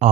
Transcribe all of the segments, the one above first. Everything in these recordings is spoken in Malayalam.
ഗുരുഭ്യോ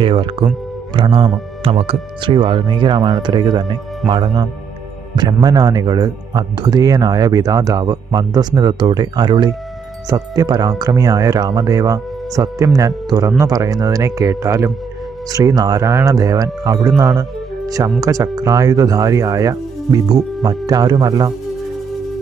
ഏവർക്കും പ്രണാമം. നമുക്ക് ശ്രീ വാൽമീകി രാമായണത്തിലേക്ക് തന്നെ മടങ്ങാം. ബ്രഹ്മനാനികൾ അദ്വിതീയനായ പിതാതാവ് മന്ദസ്മിതത്തോടെ അരുളി സത്യപരാക്രമിയായ രാമദേവ സത്യം ഞാൻ തുറന്നു പറയുന്നതിനെ കേട്ടാലും ശ്രീനാരായണദേവൻ അവിടുന്നാണ് ശംഖചക്രായുധധാരിയായ വിഭു മറ്റാരുമല്ല.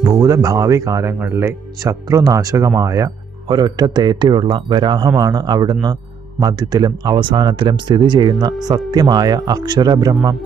ഭൂതഭാവി കാലങ്ങളിലെ ശത്രുനാശകമായ ഒരൊറ്റ തേറ്റയുള്ള വരാഹമാണ് അവിടുന്ന് മധ്യത്തിലും അവസാനത്തിലും സ്ഥിതി ചെയ്യുന്ന സത്യമായ അക്ഷരബ്രഹ്മം.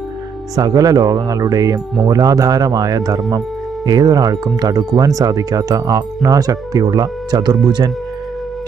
സകല ലോകങ്ങളുടെയും മൂലാധാരമായ ധർമ്മം ഏതൊരാൾക്കും തടുക്കുവാൻ സാധിക്കാത്ത ആജ്ഞാശക്തിയുള്ള ചതുർഭുജൻ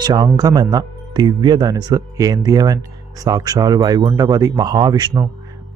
ശാഖമെന്ന ദിവ്യധനുസ് ഏന്തിയവൻ സാക്ഷാൽ വൈകുണ്ഠപതി മഹാവിഷ്ണു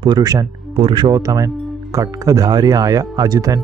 പുരുഷൻ പുരുഷോത്തമൻ ഖഡ്ഗധാരിയായ അജിതൻ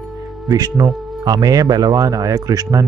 വിഷ്ണു അമേയ ബലവാനായ കൃഷ്ണൻ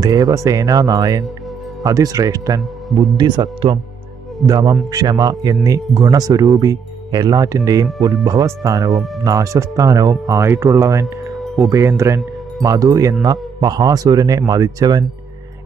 ദേവസേനാനായൻ അതിശ്രേഷ്ഠൻ ബുദ്ധിസത്വം ദമം ക്ഷമ എന്നീ ഗുണസ്വരൂപി എല്ലാറ്റിന്റെയും ഉത്ഭവസ്ഥാനവും നാശസ്ഥാനവും ആയിട്ടുള്ളവൻ ഉപേന്ദ്രൻ മധു എന്ന മഹാസുരനെ മതിച്ചവൻ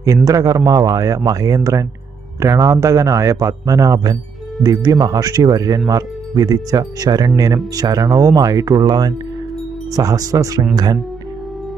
ഇന്ദ്രകർമാവായ മഹേന്ദ്രൻ രണാന്തകനായ പത്മനാഭൻ ദിവ്യ മഹർഷി ദിവ്യമഹർഷിവര്യന്മാർ വിധിച്ച ശരണ്യനും ശരണവുമായിട്ടുള്ളവൻ സഹസ്രശൃംഖൻ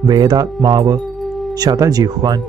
വേദാത്മാവ് ശതജിഹ്വാൻ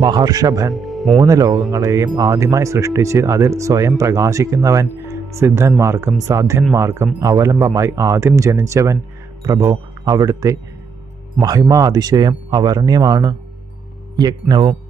മഹർഷഭൻ മൂന്ന് ലോകങ്ങളെയും ആദ്യമായി സൃഷ്ടിച്ച് അതിൽ സ്വയം പ്രകാശിക്കുന്നവൻ സിദ്ധന്മാർക്കും സാധ്യന്മാർക്കും അവലംബമായി ആദ്യം ജനിച്ചവൻ പ്രഭോ. അവിടുത്തെ മഹിമാതിശയം അവർണ്യമാണ്. യജ്ഞവും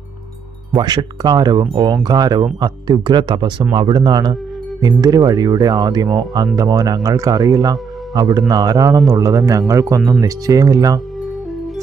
വഷട്കാരവും ഓങ്കാരവും അത്യുഗ്ര തപസ്സും അവിടുന്നാണ്. നിന്തിരി വഴിയുടെ ആദ്യമോ അന്തമോ ഞങ്ങൾക്കറിയില്ല. അവിടുന്ന് ആരാണെന്നുള്ളതും ഞങ്ങൾക്കൊന്നും നിശ്ചയമില്ല.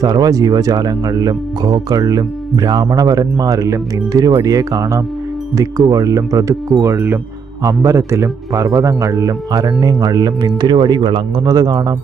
സർവജീവജാലങ്ങളിലും ഗോക്കളിലും ബ്രാഹ്മണവരന്മാരിലും നിന്തിരുവടിയെ കാണാം. ദിക്കുകളിലും പ്രതിക്കുകളിലും അമ്പരത്തിലും പർവതങ്ങളിലും അരണ്യങ്ങളിലും നിന്തിരുവടി വിളങ്ങുന്നത് കാണാം.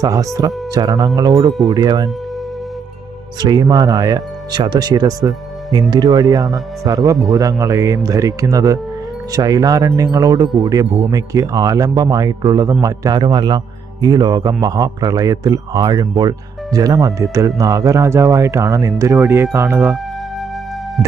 സഹസ്ര ചരണങ്ങളോട് കൂടിയവൻ ശ്രീമാനായ ശതശിരസ് നിന്തിരുവടിയാണ് സർവഭൂതങ്ങളെയും ധരിക്കുന്നത്. ശൈലാരണ്യങ്ങളോട് കൂടിയ ഭൂമിക്ക് ആലംബമായിട്ടുള്ളതും മറ്റാരുമല്ല. ഈ ലോകം മഹാപ്രളയത്തിൽ ആഴുമ്പോൾ ജലമധ്യത്തിൽ നാഗരാജാവായിട്ടാണ് നിന്തിരുവടിയെ കാണുക.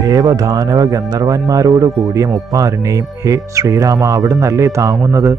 ദേവദാനവ ഗന്ധർവന്മാരോട് കൂടിയ മുപ്പാറിനെയും ഹേ ശ്രീരാമ അവിടുന്നല്ലേ താങ്ങുന്നത്?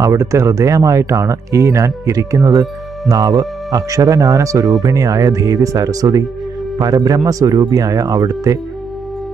അവിടുത്തെ ഹൃദയമായിട്ടാണ് ഈ ഞാൻ ഇരിക്കുന്നത്. നാവ് അക്ഷരജ്ഞാന സ്വരൂപിണിയായ ദേവി സരസ്വതി. പരബ്രഹ്മ സ്വരൂപിയായ അവിടുത്തെ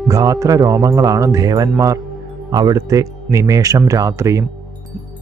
ഗാത്രരോമങ്ങളാണ് ദേവന്മാർ. അവിടുത്തെ നിമേഷം രാത്രിയും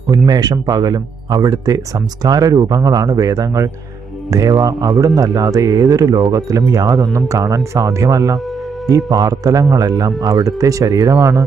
ഉന്മേഷം പകലും അവിടുത്തെ സംസ്കാര രൂപങ്ങളാണ് വേദങ്ങൾ. ദേവ അവിടുന്നല്ലാതെ ഏതൊരു ലോകത്തിലും യാതൊന്നും കാണാൻ സാധ്യമല്ല. ഈ പാർത്തലങ്ങളെല്ലാം അവിടുത്തെ ശരീരമാണ്.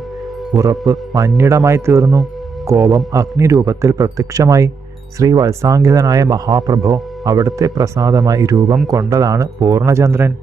ഉറപ്പ് മഞ്ഞിടമായി തീർന്നു. കോപം അഗ്നിരൂപത്തിൽ പ്രത്യക്ഷമായി. ശ്രീ വത്സാങ്കിതനായ മഹാപ്രഭോ അവിടുത്തെ പ്രസാദമായി രൂപം കൊണ്ടതാണ് പൂർണചന്ദ്രൻ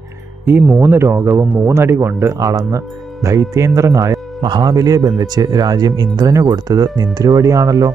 ഈ മൂന്ന് രോഗവും മൂന്നടി കൊണ്ട് അളന്ന് ദൈത്യേന്ദ്രനായ മഹാബലിയെ ബന്ധിച്ച് രാജ്യം ഇന്ദ്രന് കൊടുത്തത് നിന്തിരുവടിയാണല്ലോ.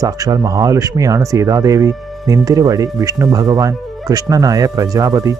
സാക്ഷാൽ മഹാലക്ഷ്മിയാണ് സീതാദേവി. നിന്തിരുവടി വിഷ്ണു ഭഗവാൻ കൃഷ്ണനായ പ്രജാപതി.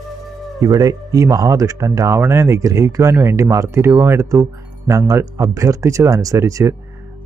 ഇവിടെ ഈ മഹാദുഷ്ടൻ രാവണനെ നിഗ്രഹിക്കുവാൻ വേണ്ടി മർത്തിരൂപമെടുത്തു ഞങ്ങൾ അഭ്യർത്ഥിച്ചതനുസരിച്ച്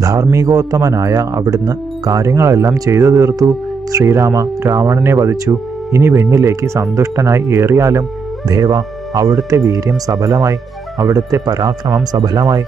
ധാർമ്മികോത്തമനായ അവിടുന്ന് കാര്യങ്ങളെല്ലാം ചെയ്തു തീർത്തു. ശ്രീരാമ രാവണനെ വധിച്ചു. ഇനി വെണ്ണിലേക്ക് സന്തുഷ്ടനായി ഏറിയാലും ദേവ അവിടുത്തെ വീര്യം സഫലമായി അവിടുത്തെ പരാക്രമം സഫലമായി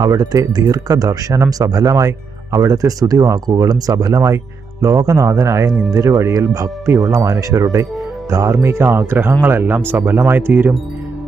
അവിടുത്തെ ദീർഘദർശനം സഫലമായി അവിടുത്തെ സ്തുതിവാക്കുകളും സഫലമായി ലോകനാഥനായ നിന്തിരുവഴിയിൽ ഭക്തിയുള്ള മനുഷ്യരുടെ ധാർമ്മിക ആഗ്രഹങ്ങളെല്ലാം സഫലമായി തീരും.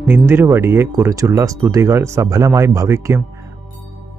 നിന്തിരുവടിയെ കുറിച്ചുള്ള സ്തുതികൾ സഫലമായി ഭവിക്കും.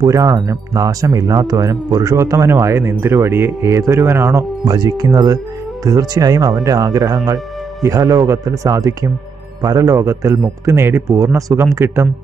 പുരാണനും നാശമില്ലാത്തവനും പുരുഷോത്തമനുമായ നിന്തിരുവടിയെ ഏതൊരുവനാണോ ഭജിക്കുന്നത് തീർച്ചയായും അവന്റെ ആഗ്രഹങ്ങൾ ഇഹലോകത്തിൽ സാധിക്കും. പരലോകത്തിൽ മുക്തി നേടി പൂർണ സുഖം കിട്ടും.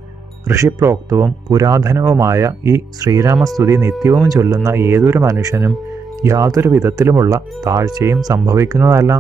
ഋഷിപ്രോക്തവും പുരാതനവുമായ ഈ ശ്രീരാമസ്തുതി നിത്യവും ചൊല്ലുന്ന ഏതൊരു മനുഷ്യനും യാതൊരു വിധത്തിലുമുള്ള താഴ്ചയും സംഭവിക്കുന്നതല്ല.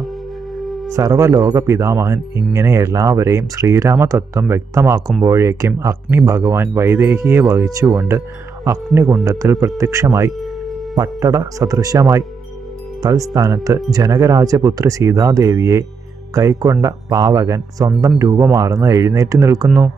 സർവലോക പിതാമഹൻ ഇങ്ങനെ എല്ലാവരെയും ശ്രീരാമതത്വം വ്യക്തമാക്കുമ്പോഴേക്കും അഗ്നി ഭഗവാൻ വൈദേഹിയെ വഹിച്ചുകൊണ്ട് അഗ്നികുണ്ഡത്തിൽ പ്രത്യക്ഷമായി പട്ടട സദൃശമായി തൽസ്ഥാനത്ത് ജനകരാജപുത്രി സീതാദേവിയെ കൈക്കൊണ്ട പാവകൻ സ്വന്തം രൂപമാർന്ന് എഴുന്നേറ്റ് നിൽക്കുന്നു.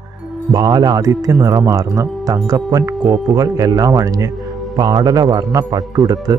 ബാലാദിത്യ നിറമാർന്ന് തങ്കപ്പൊൻ കോപ്പുകൾ എല്ലാം അണിഞ്ഞ് പാടലവർണ പട്ടുടുത്ത്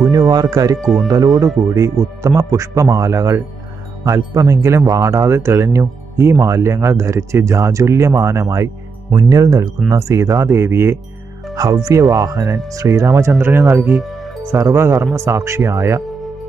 കുനുവാർക്കരി കൂന്തലോടുകൂടി ഉത്തമ പുഷ്പമാലകൾ അല്പമെങ്കിലും വാടാതെ തെളിഞ്ഞു. ഈ മാല്യങ്ങൾ ധരിച്ച് ജാജുല്യമാനമായി മുന്നിൽ നിൽക്കുന്ന സീതാദേവിയെ ഹവ്യവാഹനൻ ശ്രീരാമചന്ദ്രന് നൽകി. സർവകർമ്മ സാക്ഷിയായ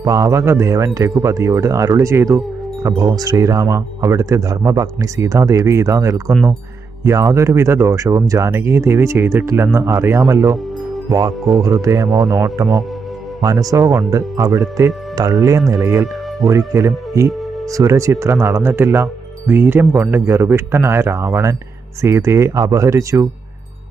പാവകദേവൻ രഘുപതിയോട് അരുളി ചെയ്തു. പ്രഭോ ശ്രീരാമ അവിടുത്തെ ധർമ്മഭഗ്നി സീതാദേവി ഇതാ നിൽക്കുന്നു. യാതൊരുവിധ ദോഷവും ജാനകീദേവി ചെയ്തിട്ടില്ലെന്ന് അറിയാമല്ലോ. വാക്കോ ഹൃദയമോ നോട്ടമോ മനസ്സോ കൊണ്ട് അവിടുത്തെ തള്ളിയ നിലയിൽ ഒരിക്കലും ഈ സുരചിത്ര നടന്നിട്ടില്ല. വീര്യം കൊണ്ട് ഗർഭിഷ്ഠനായ രാവണൻ സീതയെ അപഹരിച്ചു.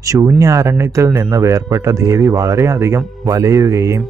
ശൂന്യാരണ്യത്തിൽ നിന്ന് വേർപെട്ട ദേവി വളരെയധികം വലയുകയും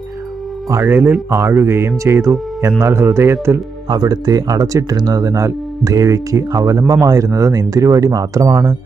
അഴലിൽ ആഴുകയും ചെയ്തു. എന്നാൽ ഹൃദയത്തിൽ അവിടുത്തെ അടച്ചിട്ടിരുന്നതിനാൽ ദേവിക്ക് അവലംബമായിരുന്നത് നിന്തിരുവടി മാത്രമാണ്.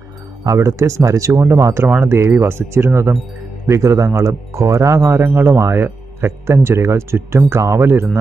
അവിടുത്തെ സ്മരിച്ചുകൊണ്ട് മാത്രമാണ് ദേവി വസിച്ചിരുന്നതും. വികൃതങ്ങളും ഘോരാകാരങ്ങളുമായ രക്തഞ്ചുരികൾ ചുറ്റും കാവലിരുന്ന്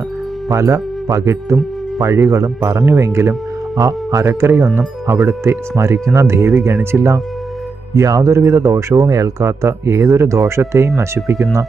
പല പകിട്ടും പഴികളും പറഞ്ഞുവെങ്കിലും ആ അരക്കരയൊന്നും അവിടുത്തെ സ്മരിക്കുന്ന ദേവി ഗണിച്ചില്ല. യാതൊരുവിധ ദോഷവും ഏൽക്കാത്ത ഏതൊരു ദോഷത്തെയും നശിപ്പിക്കുന്ന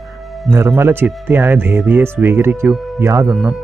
നിർമ്മല ചിത്തയായ ദേവിയെ സ്വീകരിക്കൂ. യാതൊന്നും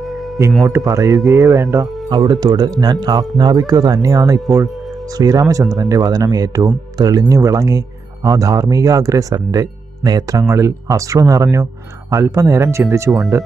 ഇങ്ങോട്ട് പറയുകയേ വേണ്ട. അവിടുത്തോട് ഞാൻ ആജ്ഞാപിക്കുക തന്നെയാണ് ഇപ്പോൾ. ശ്രീരാമചന്ദ്രന്റെ വചനം ഏറ്റവും തെളിഞ്ഞു വിളങ്ങി. ആ ധാർമ്മികാഗ്രസരന്റെ നേത്രങ്ങളിൽ അശ്രു നിറഞ്ഞു. അല്പനേരം ചിന്തിച്ചുകൊണ്ട്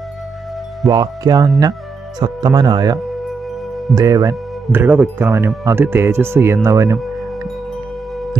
വാക്യാന്ന സത്തമനായ ദേവൻ ദൃഢവിക്രമനും അതി തേജസ് എന്നവനും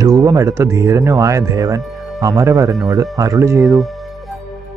രൂപമെടുത്ത ധീരനുമായ ദേവൻ അമരവരനോട് അരുളി ചെയ്തു.